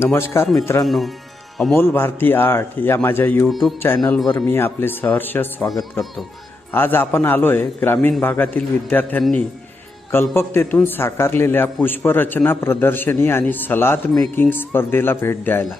नमस्कार मित्रांनो अमोल भारती आर्ट या माझ्या यूट्यूब चॅनलवर मी आपले सहर्ष स्वागत करतो. आज आपण आलो आहे ग्रामीण भागातील विद्यार्थ्यांनी कल्पकतेतून साकारलेल्या पुष्परचना प्रदर्शनी आणि सलाद मेकिंग स्पर्धेला भेट द्यायला.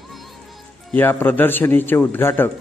या प्रदर्शनीचे उद्घाटक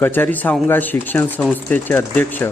कचारी सावंगा शिक्षण संस्थेचे अध्यक्ष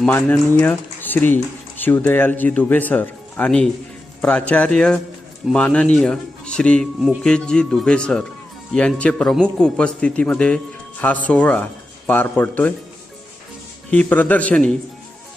माननीय श्री शिवदयालजी दुबे सर आणि प्राचार्य माननीय श्री मुकेशजी दुबे सर यांचे प्रमुख उपस्थितीमध्ये हा सोहळा पार पडतोय. ही प्रदर्शनी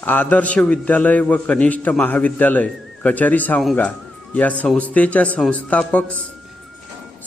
आदर्श विद्यालय व कनिष्ठ महाविद्यालय कचारी सावंगा या संस्थेच्या संस्थापक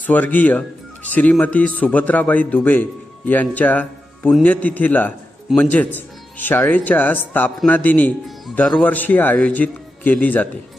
स्वर्गीय श्रीमती सुभद्राबाई दुबे यांच्या पुण्यतिथीला म्हणजेच शाळेच्या स्थापनादिनी दरवर्षी आयोजित केली जाते.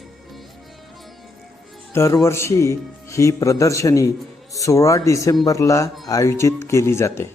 दरवर्षी ही प्रदर्शनी सोळा डिसेंबरला आयोजित केली जाते.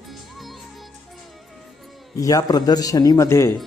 या प्रदर्शनीमध्ये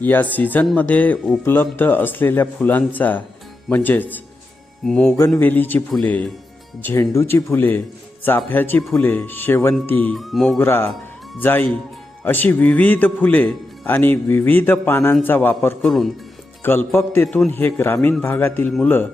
या सीझनमध्ये उपलब्ध असलेल्या फुलांचा म्हणजेच मोगनवेलीची फुले झेंडूची फुले चाफ्याची फुले शेवंती मोगरा जाई अशी विविध फुले आणि विविध पानांचा वापर करून कल्पकतेतून हे ग्रामीण भागातील मुलं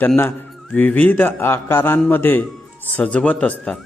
त्यांना विविध आकारांमध्ये सजवत असतात.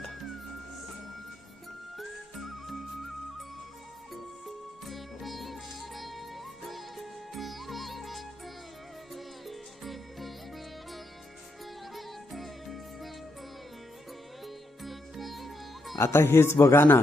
आता हेच बघा ना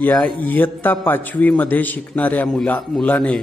या इयत्ता पाचवीमध्ये शिकणाऱ्या मुला मुलाने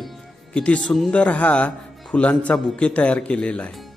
किती सुंदर हा फुलांचा बुके तयार केलेला आहे.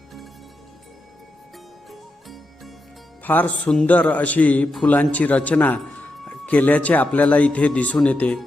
फार सुंदर अशी फुलांची रचना केल्याचे आपल्याला इथे दिसून येते.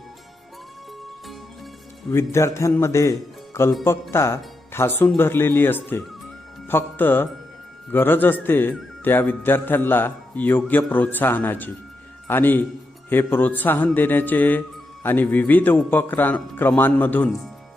विद्यार्थ्यांमध्ये कल्पकता ठासून भरलेली असते. फक्त गरज असते त्या विद्यार्थ्यांना योग्य प्रोत्साहनाची. आणि हे प्रोत्साहन देण्याचे आणि विविध उपक्रा क्रमांमधून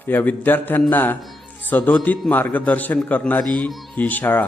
या विद्यार्थ्यांना सदोदित मार्गदर्शन करणारी ही शाळा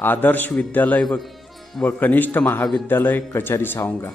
आदर्श विद्यालय व व कनिष्ठ महाविद्यालय कचारी सावंगा.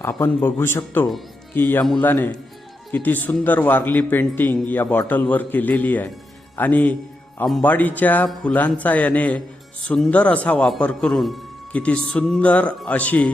आपण बघू शकतो की या मुलाने किती सुंदर वारली पेंटिंग या बॉटलवर केलेली आहे आणि अंबाडीच्या फुलांचा याने सुंदर असा वापर करून किती सुंदर अशी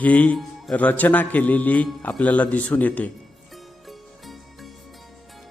ही रचना केलेली आपल्याला दिसून येते.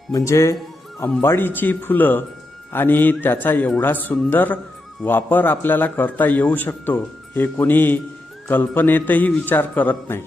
म्हणजे अंबाडीची फुलं आणि त्याचा एवढा सुंदर वापर आपल्याला करता येऊ शकतो हे कोणी कल्पनेतही विचार करत नाही.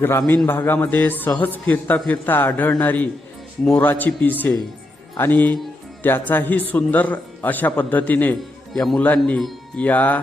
ग्रामीण भागामध्ये सहज फिरता फिरता आढळणारी मोराची पिसे आणि त्याचाही सुंदर अशा पद्धतीने या मुलांनी या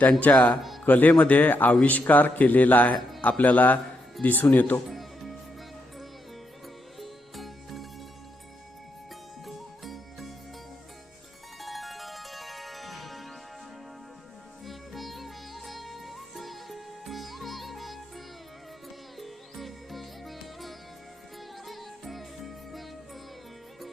त्यांच्या कलेमध्ये आविष्कार केलेला आहे आपल्याला दिसून येतो.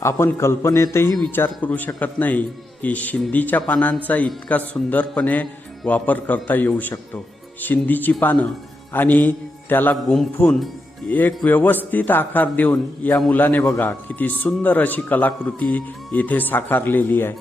आपण कल्पनेतही विचार करू शकत नाही की शिंदीच्या पानांचा इतका सुंदरपणे वापर करता येऊ शकतो. शिंदीची पानं आणि त्याला गुंफून एक व्यवस्थित आकार देऊन या मुलाने बघा किती सुंदर अशी कलाकृती येथे साकारलेली आहे.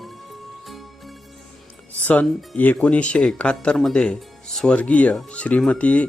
सन एकोणीसशे एकाहत्तरमध्ये स्वर्गीय श्रीमती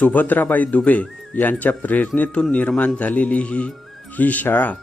सुभद्राबाई दुबे यांच्या प्रेरणेतून निर्माण झालेली ही ही शाळा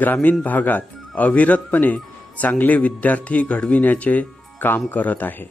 ग्रामीण भागात अविरतपणे चांगले विद्यार्थी घडविण्याचे काम करत आहे.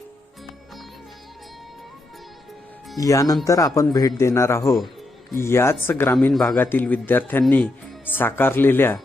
यानंतर आपण भेट देणार आहोत याच ग्रामीण भागातील विद्यार्थ्यांनी साकारलेल्या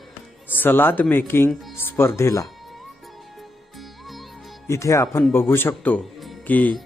सलाद मेकिंग स्पर्धेला. इथे आपण बघू शकतो की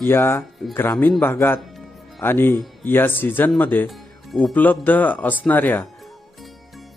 या ग्रामीण भागात आणि या सीझनमध्ये उपलब्ध असणाऱ्या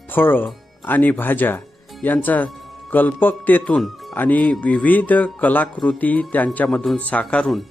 फळं आणि भाज्या यांचा कल्पकतेतून आणि विविध कलाकृती त्यांच्यामधून साकारून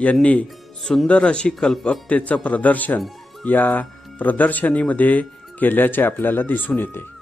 यांनी सुंदर अशी कल्पकतेचं प्रदर्शन या प्रदर्शनीमध्ये केल्याचे आपल्याला दिसून येते.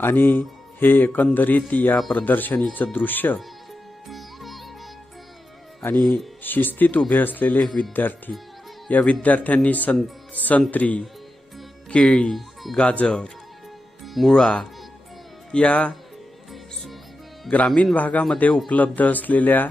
आणि हे एकंदरीत या प्रदर्शनीचं दृश्य आणि शिस्तीत उभे असलेले विद्यार्थी या विद्यार्थ्यांनी सं संत्री केळी गाजर मुळा या ग्रामीण भागामध्ये उपलब्ध असलेल्या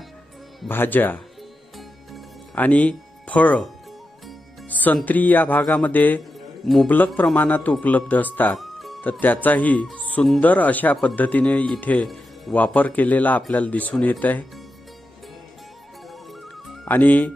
भाज्या आणि फळं संत्री या भागामध्ये मुबलक प्रमाणात उपलब्ध असतात. तर त्याचाही सुंदर अशा पद्धतीने इथे वापर केलेला आपल्याला दिसून येत आहे. आणि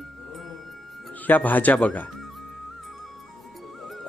ह्या भाज्या बघा.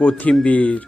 कोथिंबीर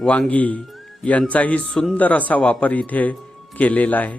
वांगी यांचाही सुंदर असा वापर इथे केलेला आहे.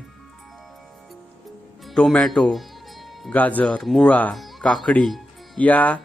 टोमॅटो गाजर मुळा काकडी या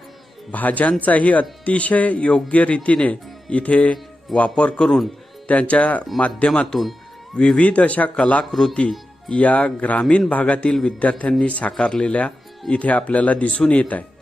भाज्यांचाही अतिशय योग्य रीतीने इथे वापर करून त्यांच्या माध्यमातून विविध अशा कलाकृती या ग्रामीण भागातील विद्यार्थ्यांनी साकारलेल्या इथे आपल्याला दिसून येत आहे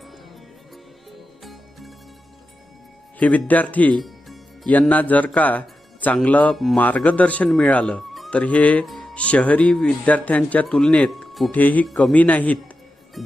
हे विद्यार्थी यांना जर का चांगलं मार्गदर्शन मिळालं तर हे शहरी विद्यार्थ्यांच्या तुलनेत कुठेही कमी नाहीत.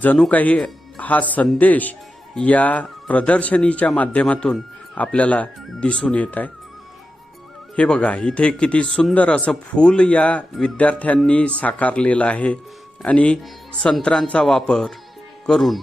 जणू काही हा संदेश या प्रदर्शनीच्या माध्यमातून आपल्याला दिसून येत आहे. हे बघा इथे किती सुंदर असं फूल या विद्यार्थ्यांनी साकारलेलं आहे आणि संत्रांचा वापर करून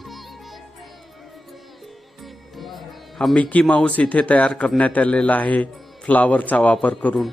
हा मिकी माऊस इथे तयार करण्यात आलेला आहे फ्लावरचा वापर करून.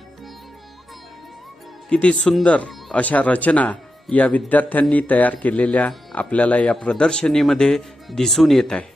किती सुंदर अशा रचना या विद्यार्थ्यांनी तयार केलेल्या आपल्याला या प्रदर्शनीमध्ये दिसून येत आहे.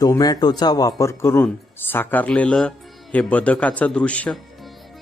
टोमॅटोचा वापर करून साकारलेलं हे बदकाचं दृश्य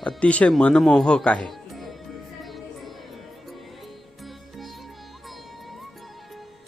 अतिशय मनमोहक आहे.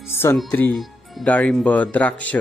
संत्री डाळिंब द्राक्ष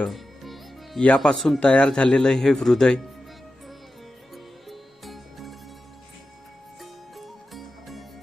यापासून तयार झालेलं हे हृदय.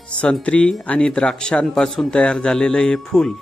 संत्री आणि द्राक्षांपासून तयार झालेलं हे फूल.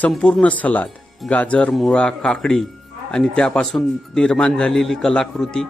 संपूर्ण सलाद गाजर मुळा काकडी आणि त्यापासून निर्माण झालेली कलाकृती.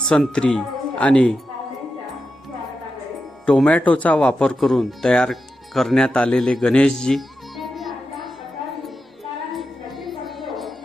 संत्री आणि टोमॅटोचा वापर करून तयार करण्यात आलेले गणेशजी.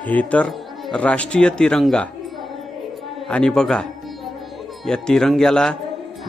हे तर राष्ट्रीय तिरंगा. आणि बघा या तिरंग्याला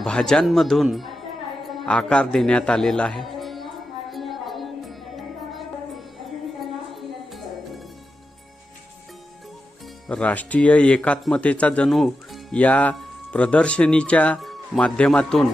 भाज्यांमधून आकार देण्यात आलेला आहे. राष्ट्रीय एकात्मतेचा जणू या प्रदर्शनीच्या माध्यमातून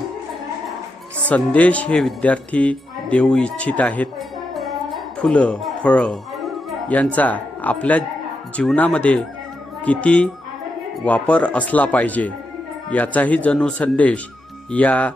संदेश हे विद्यार्थी देऊ इच्छित आहेत. फुलं फळं यांचा आपल्या जीवनामध्ये किती वापर असला पाहिजे याचाही जणू संदेश या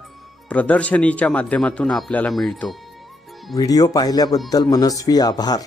प्रदर्शनीच्या माध्यमातून आपल्याला मिळतो. व्हिडिओ पाहिल्याबद्दल मनस्वी आभार.